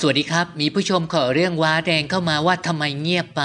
สวัสดีครับ มีผู้ชมขอเรื่องว้าแดงเข้ามาว่าทำไมเงียบไป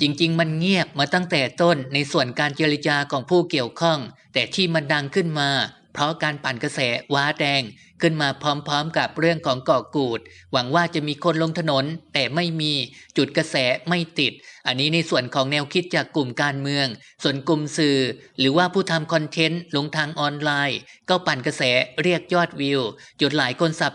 จริง ๆ มันเงียบมาตั้งแต่ต้นในส่วนการเจรจาของผู้เกี่ยวข้อง แต่ที่มันดังขึ้นมา เพราะการปั่นกระแสว้าแดง ขึ้นมาพร้อมๆ กับเรื่องของเกาะกูด หวังว่าจะมีคนลงถนน แต่ไม่มีจุดกระแสไม่ติด อันนี้ในส่วนของแนวคิดจากกลุ่มการเมือง ส่วนกลุ่มสื่อ หรือว่าผู้ทำคอนเทนต์ลงทางออนไลน์ ก็ปั่นกระแสเรียกยอดวิวจนหลายคนสับ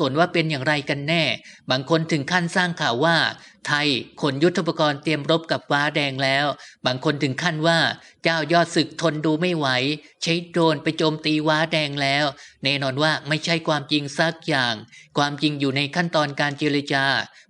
สนว่าเป็นอย่างไรกันแน่ บางคนถึงขั้นสร้างข่าวว่า ไทยขนยุทธปกรณ์เตรียมรบกับว้าแดงแล้ว บางคนถึงขั้นว่า เจ้ายอดศึกทนดูไม่ไหว ใช้โดรนไปโจมตีว้าแดงแล้วแน่นอนว่าไม่ใช่ความจริงสักอย่าง ความจริงอยู่ในขั้นตอนการเจรจา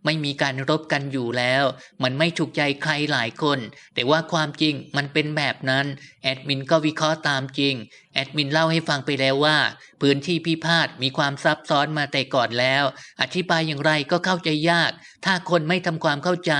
ไม่มีการรบกันอยู่แล้ว มันไม่ถูกใจใครหลายคน แต่ว่าความจริงมันเป็นแบบนั้น แอดมินก็วิเคราะห์ตามจริง แอดมินเล่าให้ฟังไปแล้วว่า พื้นที่พิพาทมีความซับซ้อนมาแต่ก่อนแล้ว อธิบายอย่างไรก็เข้าใจยาก ถ้าคนไม่ทำความเข้าใจ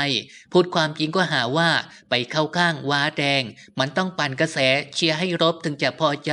พูดความจริงก็หาว่า ไปเข้าข้างว้าแดง มันต้องปั่นกระแสเชียร์ให้รบถึงจะพอใจ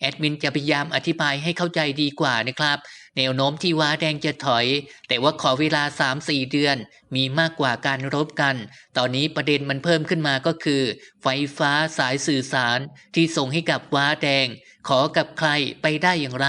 แอดมินจะพยายามอธิบายให้เข้าใจดีกว่านะครับแนวโน้มที่ว้าแดงจะถอย แต่ว่าขอเวลา 3-4 เดือน มีมากกว่าการรบกัน ตอนนี้ประเด็นมันเพิ่มขึ้นมาก็คือ ไฟฟ้าสายสื่อสารที่ส่งให้กับว้าแดง ขอกับใครไปได้อย่างไร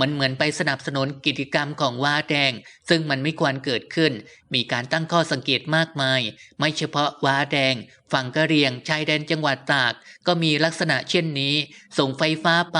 มันเหมือนไปสนับสนุนกิจกรรมของว้าแดง ซึ่งมันไม่ควรเกิดขึ้น มีการตั้งข้อสังเกตมากมาย ไม่เฉพาะว้าแดง ฝั่งกะเหรี่ยงชายแดนจังหวัดตาก ก็มีลักษณะเช่นนี้ ส่งไฟฟ้าไป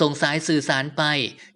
ส่งสายสื่อสารไป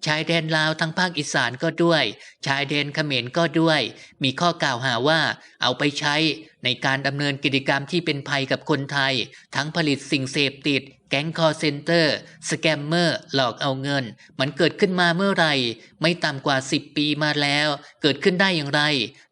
ชายแดนลาวทั้งภาคอีสานก็ด้วย ชายแดนเขมรก็ด้วย มีข้อกล่าวหาว่า เอาไปใช้ในการดำเนินกิจกรรมที่เป็นภัยกับคนไทย ทั้งผลิตสิ่งเสพติด ก๊งคอร์เซนเตอร์ สแกมเมอร์ หลอกเอาเงิน มันเกิดขึ้นมาเมื่อไหร่ ไม่ต่ำกว่า 10 ปีมาแล้ว เกิดขึ้นได้อย่างไร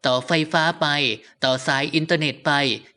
ต่อไฟฟ้าไป ต่อสายอินเทอร์เน็ตไป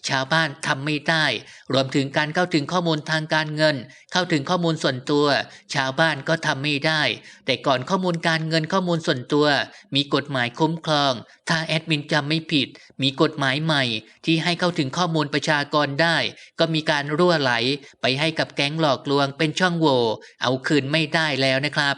ชาวบ้านทำไม่ได้ รวมถึงการเข้าถึงข้อมูลทางการเงิน เข้าถึงข้อมูลส่วนตัว ชาวบ้านก็ทำไม่ได้ แต่ก่อนข้อมูลการเงินข้อมูลส่วนตัว มีกฎหมายคุ้มครอง ถ้าแอดมินจำไม่ผิด มีกฎหมายใหม่ ที่ให้เข้าถึงข้อมูลประชากรได้ ก็มีการรั่วไหลไปให้กับแก๊งหลอกลวงเป็นช่องโหว่เอาคืนไม่ได้แล้วนะครับ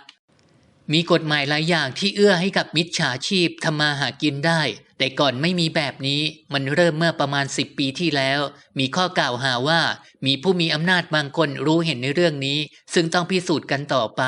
มีกฎหมายหลายอย่างที่เอื้อให้กับมิจฉาชีพทำมาหากินได้ แต่ก่อนไม่มีแบบนี้มันเริ่มเมื่อประมาณ 10 ปีที่แล้ว มีข้อกล่าวหาว่า มีผู้มีอำนาจบางคนรู้เห็นในเรื่องนี้ ซึ่งต้องพิสูจน์กันต่อไป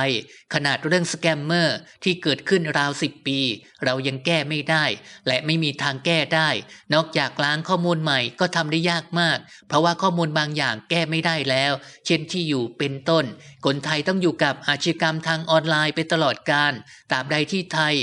ขนาดเรื่องสแกมเมอร์ที่เกิดขึ้นราว 10 ปี เรายังแก้ไม่ได้ และไม่มีทางแก้ได้ นอกจากล้างข้อมูลใหม่ก็ทำได้ยากมาก เพราะว่าข้อมูลบางอย่างแก้ไม่ได้แล้ว เช่นที่อยู่เป็นต้น คนไทยต้องอยู่กับอาชญากรรมทางออนไลน์ไปตลอดการตราบใดที่ไทย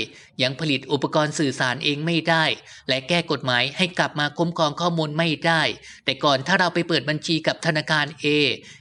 ยังผลิตอุปกรณ์สื่อสารเองไม่ได้ และแก้กฎหมายให้กลับมาคุ้มครองข้อมูลไม่ได้ แต่ก่อนถ้าเราไปเปิดบัญชีกับธนาคาร A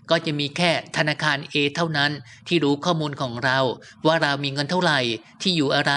ก็จะมีแค่ธนาคาร A เท่านั้น ที่รู้ข้อมูลของเรา ว่าเรามีเงินเท่าไหร่ ที่อยู่อะไร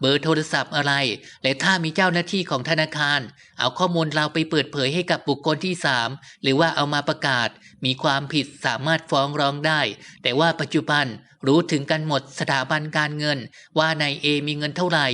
เบอร์โทรศัพท์อะไร และถ้ามีเจ้าหน้าที่ของธนาคาร เอาข้อมูลเราไปเปิดเผยให้กับบุคคลที่ 3 หรือว่าเอามาประกาศ มีความผิดสามารถฟ้องร้องได้ แต่ว่าปัจจุบันรู้ถึงกันหมดสถาบันการเงิน ว่านายเอมีเงินเท่าไหร่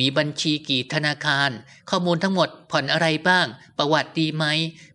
มีบัญชีกี่ธนาคาร ข้อมูลทั้งหมดผ่อนอะไรบ้าง ประวัติดีไหม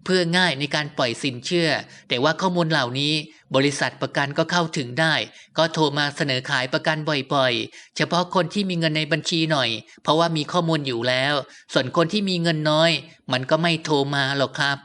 เพื่อง่ายในการปล่อยสินเชื่อ แต่ว่าข้อมูลเหล่านี้ บริษัทประกันก็เข้าถึงได้ ก็โทรมาเสนอขายประกันบ่อยๆ เฉพาะคนที่มีเงินในบัญชีหน่อย เพราะว่ามีข้อมูลอยู่แล้ว ส่วนคนที่มีเงินน้อย มันก็ไม่โทรมาหรอกครับ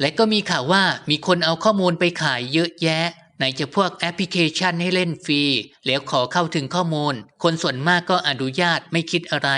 และก็มีข่าวว่ามีคนเอาข้อมูลไปขายเยอะแยะไหนจะพวกแอปพลิเคชันให้เล่นฟรี แล้วขอเข้าถึงข้อมูล คนส่วนมากก็อนุญาตไม่คิดอะไร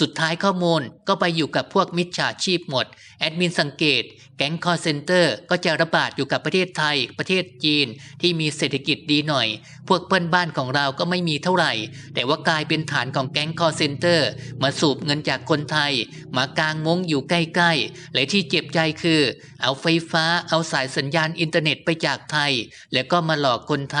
สุดท้ายข้อมูลก็ไปอยู่กับพวกมิจฉาชีพหมด แอดมินสังเกต แก๊งคอร์เซนเตอร์ก็จะระบาดอยู่กับประเทศไทย ประเทศจีน ที่มีเศรษฐกิจดีหน่อย พวกเพื่อนบ้านของเราก็ไม่มีเท่าไหร่ แต่ว่ากลายเป็นฐานของแก๊งคอร์เซนเตอร์ มาสูบเงินจากคนไทย มากางมงอยู่ใกล้ๆ และที่เจ็บใจคือ เอาไฟฟ้าเอาสายสัญญาณอินเทอร์เน็ตไปจากไทย แล้วก็มาหลอกคนไท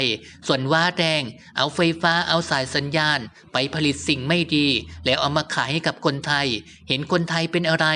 ย ส่วนว้าแดง เอาไฟฟ้าเอาสายสัญญาณ ไปผลิตสิ่งไม่ดี แล้วเอามาขายให้กับคนไทย เห็นคนไทยเป็นอะไร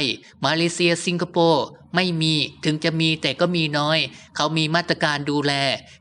มาเลเซียสิงคโปร์ ไม่มีถึงจะมีแต่ก็มีน้อย เขามีมาตรการดูแล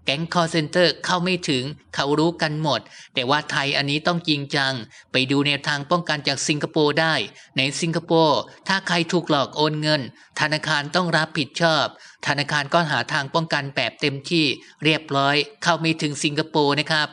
แก๊งคอร์เซนเตอร์เข้าไม่ถึง เขารู้กันหมด แต่ว่าไทยอันนี้ต้องจริงจัง ไปดูแนวทางป้องกันจากสิงคโปร์ได้ ในสิงคโปร์ถ้าใครถูกหลอกโอนเงิน ธนาคารต้องรับผิดชอบ ธนาคารก็หาทางป้องกันแบบเต็มที่ เรียบร้อย เข้าไม่ถึงสิงคโปร์นะครับ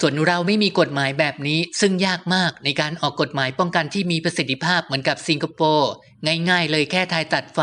ส่วนเราไม่มีกฎหมายแบบนี้ซึ่งยากมากในการออกกฎหมายป้องกันที่มีประสิทธิภาพเหมือนกับสิงคโปร์ ง่ายๆเลยแค่ทายตัดไฟ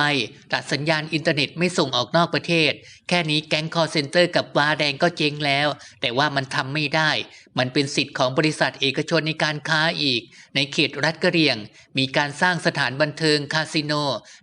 ตัดสัญญาณอินเทอร์เน็ตไม่ส่งออกนอกประเทศ แค่นี้แก๊งคอร์เซนเตอร์กับวาแดงก็เจ๊งแล้ว แต่ว่ามันทำไม่ได้ มันเป็นสิทธิ์ของบริษัทเอกชนในการค้าอีก ในเขตรัฐกะเหรี่ยง มีการสร้างสถานบันเทิงคาสิโน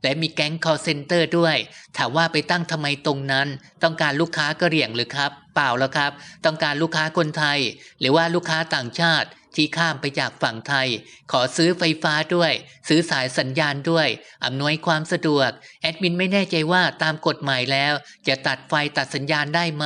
และมีแก๊งคอร์เซนเตอร์ด้วย ถามว่าไปตั้งทำไมตรงนั้น ต้องการลูกค้ากะเหรี่ยงหรือครับ เปล่าแล้วครับ ต้องการลูกค้าคนไทย หรือว่าลูกค้าต่างชาติ ที่ข้ามไปจากฝั่งไทย ขอซื้อไฟฟ้าด้วย ซื้อสายสัญญาณด้วย อำนวยความสะดวก แอดมินไม่แน่ใจว่าตามกฎหมายแล้ว จะตัดไฟตัดสัญญาณได้ไหม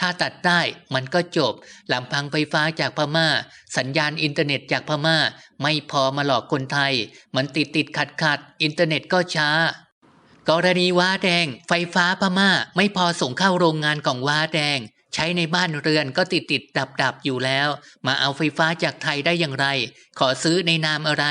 ถ้าตัดได้มันก็จบ ลำพังไฟฟ้าจากพม่า สัญญาณอินเทอร์เน็ตจากพม่า ไม่พอมาหลอกคนไทย มันติดติดขัดขัดอินเทอร์เน็ตก็ช้ากรณีว้าแดง ไฟฟ้าพม่า ไม่พอส่งเข้าโรงงานของว้าแดง ใช้ในบ้านเรือนก็ติดติดดับดับอยู่แล้ว มาเอาไฟฟ้าจากไทยได้อย่างไร ขอซื้อในนามอะไร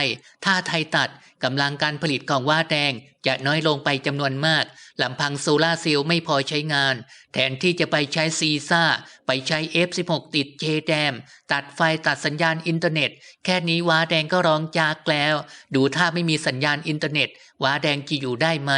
ถ้าไทยตัดกำลังการผลิตของว่าแดงจะน้อยลงไปจำนวนมากลำพังโซลาเซลล์ไม่พอใช้งาน แทนที่จะไปใช้ซีซ่า ไปใช้ F16 ติดเจแดม ตัดไฟตัดสัญญาณอินเทอร์เน็ต แค่นี้ว้าแดงก็ร้องจากแล้ว ดูถ้าไม่มีสัญญาณอินเทอร์เน็ต ว้าแดงจะอยู่ได้ไหม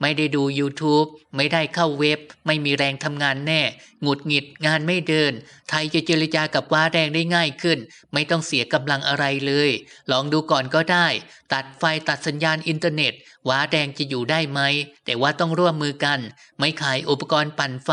ไม่ได้ดู YouTube ไม่ได้เข้าเว็บ ไม่มีแรงทำงานแน่ หงุดหงิดงานไม่เดิน ไทยจะเจรจากับว้าแดงได้ง่ายขึ้น ไม่ต้องเสียกำลังอะไรเลย ลองดูก่อนก็ได้ ตัดไฟตัดสัญญาณอินเทอร์เน็ต ว้าแดงจะอยู่ได้ไหม แต่ว่าต้องร่วมมือกัน ไม่ขายอุปกรณ์ปั่นไฟ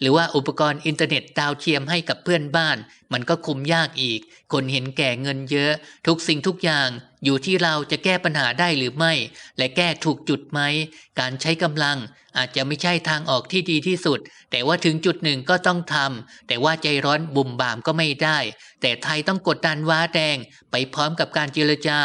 หรือว่าอุปกรณ์อินเทอร์เน็ตดาวเทียมให้กับเพื่อนบ้าน มันก็คุมยากอีก คนเห็นแก่เงินเยอะ ทุกสิ่งทุกอย่างอยู่ที่เราจะแก้ปัญหาได้หรือไม่ และแก้ถูกจุดไหม การใช้กำลังอาจจะไม่ใช่ทางออกที่ดีที่สุด แต่ว่าถึงจุดหนึ่งก็ต้องทำแต่ว่าใจร้อนบุ่มบามก็ไม่ได้ แต่ไทยต้องกดดันว้าแดง ไปพร้อมกับการเจรจา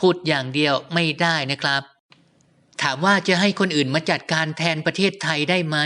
พูดอย่างเดียวไม่ได้นะครับามว่าจะให้คนอื่นมาจัดการแทนประเทศไทยได้ไหม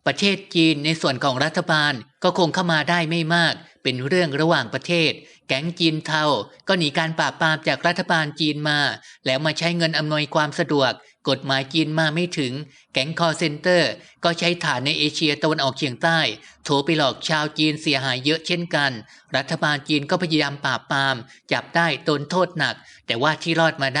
ประเทศจีนในส่วนของรัฐบาลก็คงเข้ามาได้ไม่มาก เป็นเรื่องระหว่างประเทศ แก๊งจีนเทาก็หนีการปราบปรามจากรัฐบาลจีนมา แล้วมาใช้เงินอำนวยความสะดวก กฎหมายจีนมาไม่ถึง แก๊งคอเซนเตอร์ ก็ใช้ฐานในเอเชียตะวันออกเฉียงใต้ โทรไปหลอกชาวจีนเสียหายเยอะเช่นกัน รัฐบาลจีนก็พยายามปราบปราม จับได้โดนโทษหนัก แต่ว่าที่รอดมาไ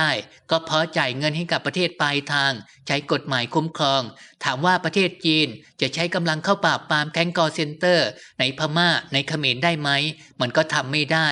ด้ ก็เพราะจ่ายเงินให้กับประเทศปลายทาง ใช้กฎหมายคุ้มครอง ถามว่าประเทศจีนจะใช้กำลังเข้าปราบปรามแก๊งคอเซนเตอร์ ในพม่าในเขมรได้ไหมมันก็ทำไม่ได้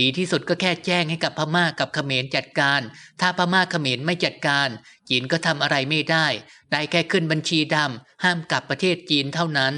ดีที่สุดก็แค่แจ้งให้กับพม่ากับเขมรจัดการ ถ้าพม่าเขมรไม่จัดการ จีนก็ทำอะไรไม่ได้ ได้แค่ขึ้นบัญชีดำห้ามกลับประเทศจีนเท่านั้น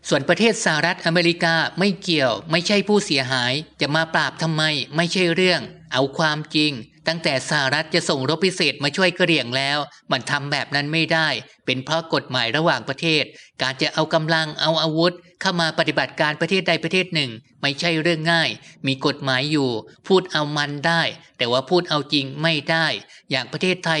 ส่วนประเทศสหรัฐอเมริกาไม่เกี่ยว ไม่ใช่ผู้เสียหาย จะมาปราบทำไม ไม่ใช่เรื่อง เอาความจริง ตั้งแต่สหรัฐจะส่งรบพิเศษมาช่วยกระเหรี่ยงแล้ว มันทำแบบนั้นไม่ได้ เป็นเพราะกฎหมายระหว่างประเทศ การจะเอากำลังเอาอาวุธ เข้ามาปฏิบัติการประเทศใดประเทศหนึ่ง ไม่ใช่เรื่องง่าย มีกฎหมายอยู่ พูดเอามันได้ แต่ว่าพูดเอาจริงไม่ได้ อย่างประเทศไทย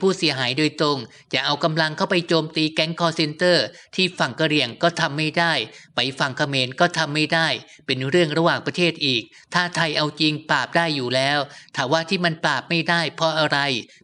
ผู้เสียหายโดยตรง จะเอากำลังเข้าไปโจมตีแก๊งคอร์เซนเตอร์ ที่ฝั่งกะเหรี่ยงก็ทำไม่ได้ ไปฝั่งเขมรก็ทำไม่ได้ เป็นเรื่องระหว่างประเทศอีก ถ้าไทยเอาจริงปราบได้อยู่แล้วถามว่าที่มันปราบไม่ได้ เพราะอะไร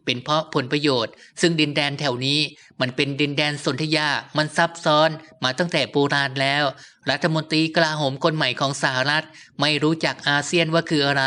เป็นเพราะผลประโยชน์ ซึ่งดินแดนแถวนี้ มันเป็นดินแดนสนธยา มันซับซ้อนมาตั้งแต่โบราณแล้ว รัฐมนตรีกลาโหมคนใหม่ของสหรัฐ ไม่รู้จักอาเซียนว่าคืออะไร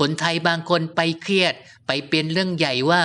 คนไทยบางคนไปเครียด ไปเป็นเรื่องใหญ่ว่า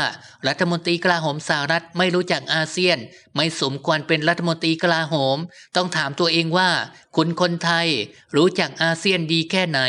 รัฐมนตรีกลาโหมสหรัฐไม่รู้จักอาเซียน ไม่สมควรเป็นรัฐมนตรีกลาโหม ต้องถามตัวเองว่า คุณคนไทยรู้จักอาเซียนดีแค่ไหน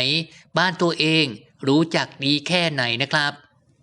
บ้านตัวเองรู้จักดีแค่ไหนนะครับ